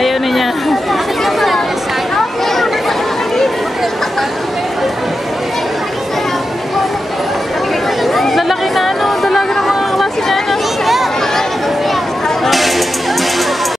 Ayaw na niya.